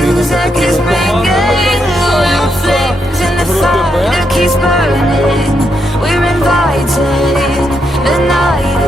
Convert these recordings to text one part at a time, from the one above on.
feels like it's breaking Oil flames in the fire that keeps burning We're invited, the night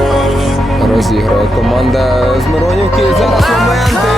in Розіграє команда з Миронівки Зараз моменти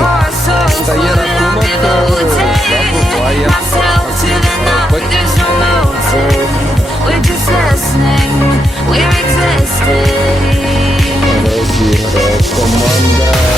1-0 Стає рахунок Забуває Розіграє команда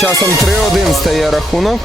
часом 3-1 стає рахунок.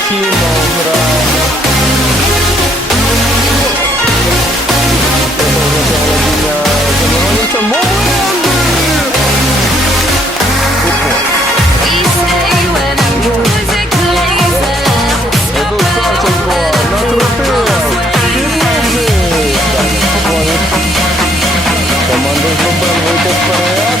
Команда зробила вийти вперед.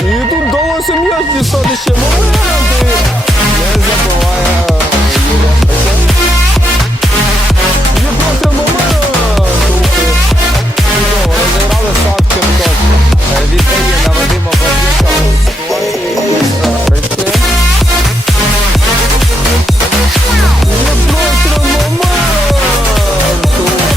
І тут вдалося м'яч дістати ще моменти. Не забуває.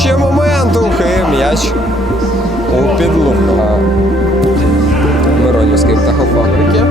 ще момент, ух, м'яч у підлунку. Миронівської птахофабрики.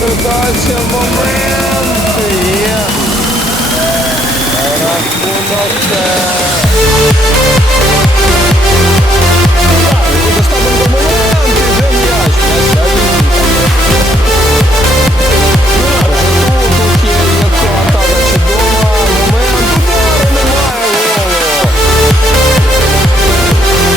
передача момент є. Рахунок.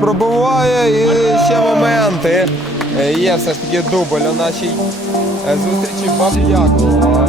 Пробиває і ще моменти. Е, Є все ж таки дубль у нашій е, зустрічі Баб'якова.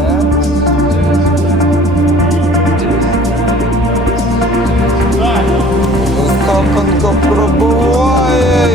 Остапенко пробиває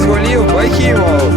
двозначну кількість голів Бахімов.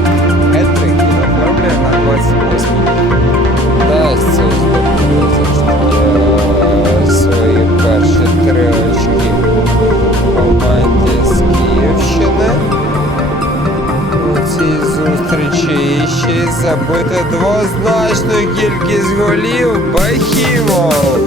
Хет-трик він оформлює на 28-й. Дасть все ж таки, все ж таки, е, свої перші три очки команді з Київщини. У цій зустрічі і ще й забити двозначну кількість голів Бахімов.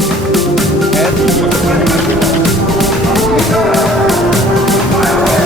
Савченко,